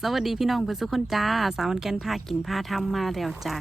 สวัสดีพี่น้องเพื่อนทุกคนจ้า สาวันแกนพากินพาทำมาแล้วจ้า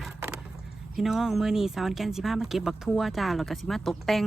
พี่น้องเมื่อนี้สาวันแกนสิพามาเก็บบักทั่วจ้าแล้วก็สิมาตกแต่ง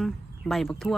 ใบบักทั่ว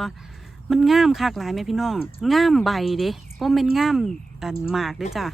มันงามคักหลายไหมพี่น้องงามใบเด้ก็เป็นงามอันหมากเด้จ้า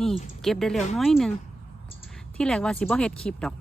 นี่เก็บได้แล้วน้อยหนึงที่แรกว่าสิบ่เฮ็ดคลิปดอก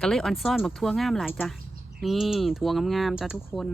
ก็เลยออนซ่อนบักทั่วงามหลายจ้านี่ถั่วงามๆจ้าทุกคน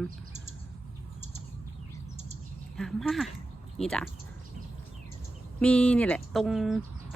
งามมากนี่จ้ามีนี่แหละ ตรง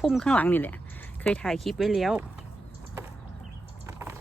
พุ่มข้างหลังนี่แหละ เคยถ่ายคลิปไว้แล้ว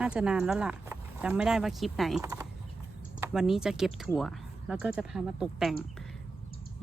น่าจะนานแล้วล่ะจำไม่ได้ว่าคลิปไหน วันนี้จะเก็บถั่ว แล้วก็จะพามาตกแต่ง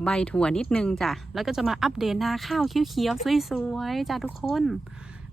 ใบถั่วนิดนึงจ้ะ แล้วก็จะมาอัปเดตนาข้าวเขียวๆสวยๆจ้ะทุกคน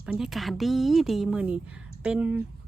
บรรยากาศดีดีมือนี้เป็น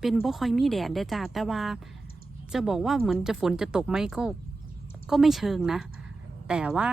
เป็นบ่คอยมีแดดเด้จ้ะแต่ว่าจะบอกว่าเหมือนจะฝนจะตกไหมก็ ก็ไม่เชิงนะ แต่ว่า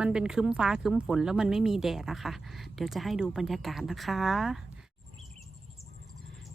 มันเป็นคึ้มฟ้าคึ้มฝนแล้วมันไม่มีแดดนะคะ เดี๋ยวจะให้ดูบรรยากาศนะคะ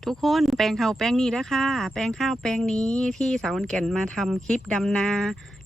ทุกคนแปลงข้าวแปลงนี้แล้วค่ะแปลงข้าวแปลงนี้ที่สาววันแก่นมาทำคลิปดำนา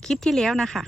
คลิปที่แล้วนะคะ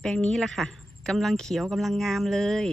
แปลงนี้ละค่ะกำลังเขียวกำลังงามเลย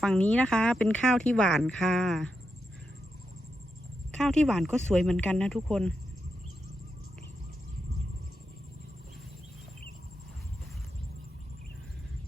ฝั่งนี้นะคะ เป็นข้าวที่หวานค่ะ ข้าวที่หวานก็สวยเหมือนกันนะทุกคน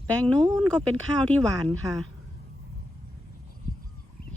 แป ลงนู้นก็เป็นข้าวที่หวานค่ะ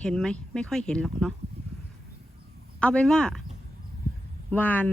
เห็นไหม ไม่ค่อยเห็นหรอกเนาะ เอาเป็นว่า หวาน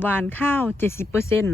หวานข้าวเจ็ดสิบเปอร์เซ็น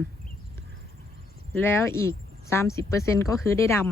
แล้วอีกสามสิบเปอร์เซ็นก็คือได้ดำ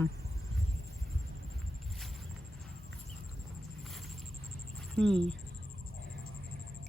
นี่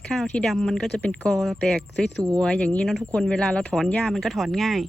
ข้าวที่ดำมันก็จะเป็นกอแตกสวยๆอย่างนี้นะทุกคนเวลาเราถอนหญ้ามันก็ถอนง่าย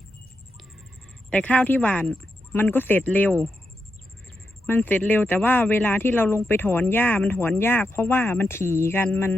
แต่ข้าวที่หวาน มันก็เสร็จเร็ว มันเสร็จเร็ว แต่ว่าเวลาที่เราลงไปถอนหญ้ามันถอนยาก เพราะว่ามันถี่กันมัน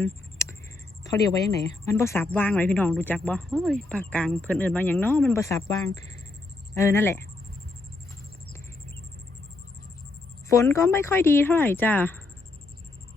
เขาเรียกว่ายังไงมันบสับวางไหมพี่น้องรู้จักบ่โอ้ยปากกลางเพื่อนเอื่นมาอย่างเน้อมันบสับวาง เออนั่นแหละ ฝนก็ไม่ค่อยดีเท่าไหร่จ้ะ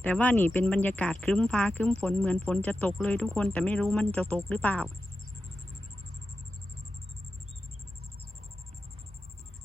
แต่ว่านี่เป็นบรรยากาศครึ้มฟ้าครึ้มฝนเหมือนฝนจะตกเลยทุกคนแต่ไม่รู้มันจะตกหรือเปล่า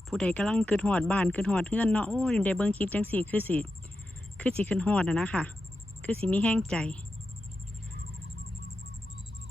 ผู้ใดกำลังขึ้นหอดบ้านขึ้นหอดเพื่อนเนาะโอ้ยได้เบิ่งคลิปจังสี่คือสิคือสิขึ้นหอดอะนะค่ะคือสิมีแห้งใจ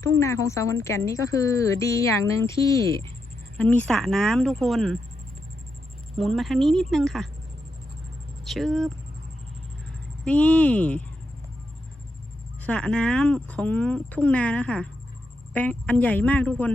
ทุ่งนาของสาวคนแก่นนี่ก็คือ ดีอย่างหนึ่งที่มันมีสระน้ำทุกคน หมุนมาทางนี้นิดนึงค่ะชืบนี่สระน้ำของทุ่งนานะคะ แปลงอันใหญ่มากทุกคน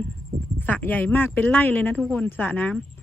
สระใหญ่มากเป็นไร่เลยนะทุกคนสระน้ำ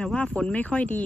แต่ว่าฝนไม่ค่อยดี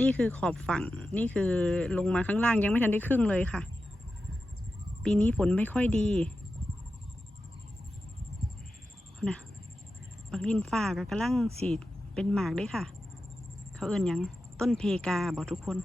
นี่คือขอบฝั่ง นี่คือลงมาข้างล่างยังไม่ทันได้ครึ่งเลยค่ะ ปีนี้ฝนไม่ค่อยดีนะบางลินฟ้าก็กำลังสีเป็นหมากด้วยค่ะ เขาเอื่นยังต้นเพกาบอกทุกคน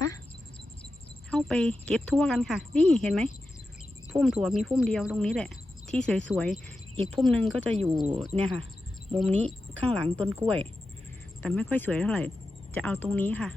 ปะ เข้าไปเก็บทั่วกันค่ะ นี่เห็นไหมพุ่มถั่วมีพุ่มเดียวตรงนี้แหละ ที่สวยๆ อีกพุ่มหนึ่งก็จะอยู่เนี่ยค่ะ มุมนี้ข้างหลังต้นกล้วย แต่ไม่ค่อยสวยเท่าไหร่ จะเอาตรงนี้ค่ะ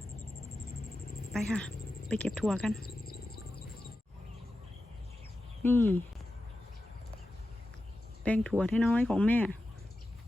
ไปค่ะ ไปเก็บถั่วกัน นี่แป้งถั่วที่น้อยของแม่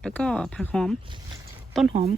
แล้วก็ผักหอม ต้นหอม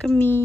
ก็มี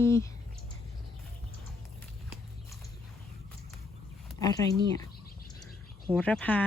อะไรเนี่ย ระพา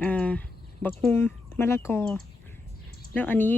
เอ่อบักฮุงมะละกอ แล้วอันนี้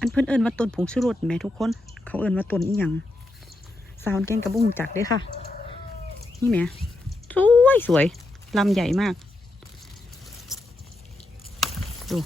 อันเพื่อนเอิญว่าต้นผงชูรสไหมทุกคน เขาเอิญว่าต้นอีหยังสาวแกงกับบุ้งจักเด้ค่ะ นี่แหมสวยสวยลำใหญ่มาก ดู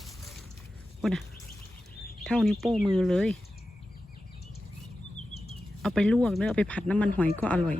ว่านะเท่านิ้วโป้มือเลย เอาไปลวกเด้อไปผัดน้ำมันหอยก็อร่อย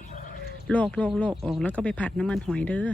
ลอกลอกลอกออกแล้วก็ไปผัดน้ำมันหอยเด้อ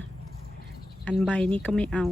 อันใบนี้ก็ไม่เอา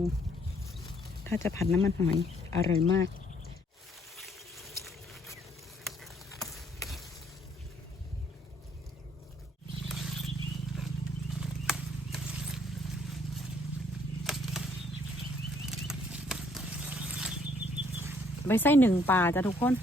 ถ้าจะผัดน้ำมันหอยอร่อยมากไปใส่หนึ่งปลาจ้ะทุกคน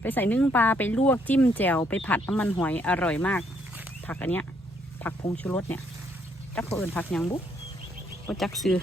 ไปใส่นึ่งปลาไปลวกจิ้มแจ่วไปผัดน้ำมันหอยอร่อยมาก ผักอันเนี้ย ผักพงชูรสเนี่ย จักเขาเอินผักยังบุก็จักซื้อ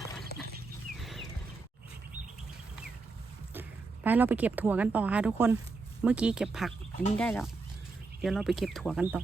ไปเราไปเก็บถั่วกันต่อค่ะทุกคน เมื่อกี้เก็บผัก อันนี้ได้แล้ว เดี๋ยวเราไปเก็บถั่วกันต่อ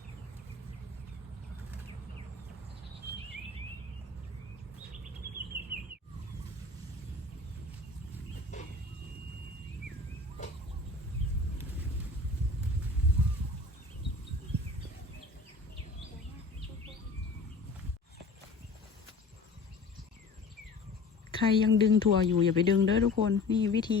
ใครยังดึงถั่วอยู่อย่าไปดึงเด้อทุกคน นี่วิธี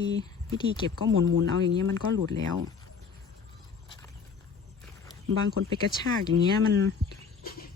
วิธีเก็บก็หมุนหมุนเอาอย่างเงี้ยมันก็หลุดแล้ว บางคนไปกระชากอย่างเงี้ยมัน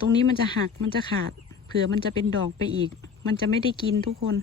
ตรงนี้มันจะหักมันจะขาด เผื่อมันจะเป็นดอกไปอีก มันจะไม่ได้กินทุกคน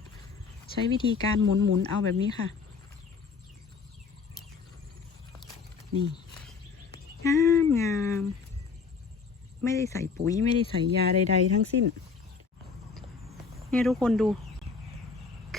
ใช้วิธีการหมุนหมุนเอาแบบนี้ค่ะ นี่งามงาม ไม่ได้ใส่ปุ๋ยไม่ได้ใส่ยาใด ๆ ทั้งสิ้นนี่ทุกคนดู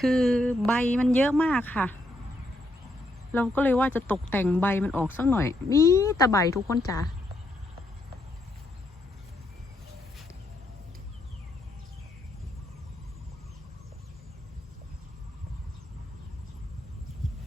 คือใบมันเยอะมากค่ะ เราก็เลยว่าจะตกแต่งใบมันออกสักหน่อยมีแต่ใบทุกคนจ๋า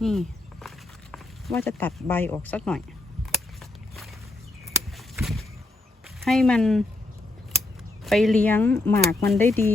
นี่ ว่าจะตัดใบออกสักหน่อย ให้มันไปเลี้ยงหมากมันได้ดี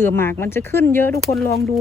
ผื่อหมากมันจะขึ้นเยอะทุกคนลองดู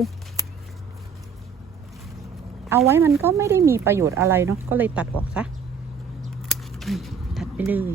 เอาไว้มันก็ไม่ได้มีประโยชน์อะไรเนาะก็เลยตัดออกซะตัดไปเลย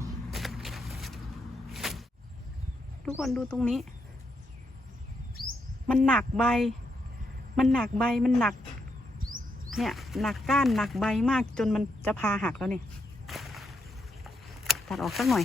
ทุกคนดูตรงนี้ มันหนักใบ มันหนักใบมันหนัก เนี่ยหนักก้านหนักใบมากจนมันจะพาหักแล้วเนี่ย ตัดออกสักหน่อย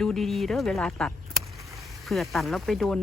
ดูดีๆเด้อเวลาตัดเผื่อตัดแล้วไปโดน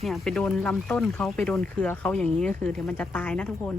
เนี่ยไปโดนลำต้นเขาไปโดนเครือเขาอย่างนี้ก็คือ เดี๋ยวมันจะตายนะทุกคน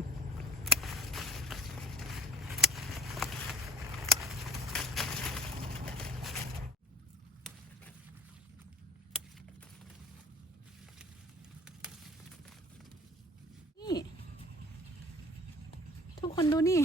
นี่ ทุกคนดูนี่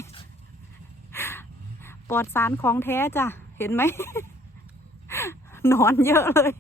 ปลอดสารของแท้จ้ะ เห็นไหม นอนเยอะเลย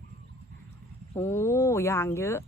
โอ้อย่างเยอะ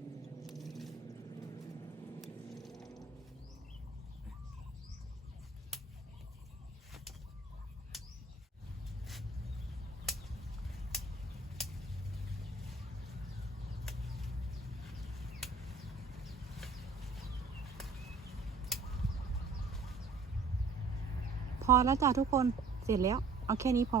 อแล้วจ้ะทุกคนเสร็จแล้ว เอาแค่นี้พอ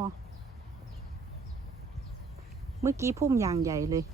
เมื่อกี้พุ่มอย่างใหญ่เลย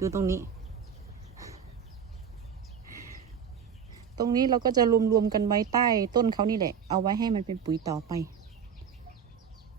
ดูตรงนี้ ตรงนี้เราก็จะรวมๆกันไว้ใต้ต้นเขานี่แหละ เอาไว้ให้มันเป็นปุ๋ยต่อไป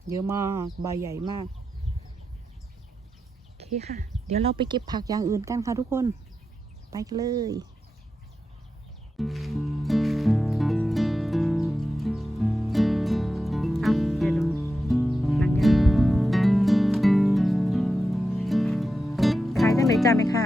เยอะมากใบใหญ่มากโอเคค่ะ เดี๋ยวเราไปเก็บผักอย่างอื่นกันค่ะทุกคน ไปกันเลยเอ ขายจังไหนจ้าไหมค่ะ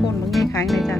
คนมึงไงขายจังไหนจ้า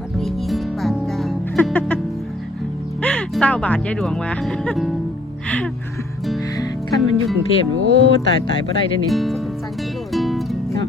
มันมียี่สิบบาทจ้าเศร้าบาทยายดวงว่ะขั้นมันอยู่กรุงเทพโอ้ตายตายบ่ได้เด้อนี่จะเป็นซันกิโลเนาะ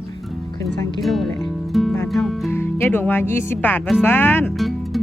ขึ้นสั่งกิโลเลยบาทเท่ายายดวงว่ายี่สิบบาทว่าซ่าน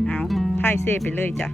เอาถ่ายเซไปเลยจ้ะ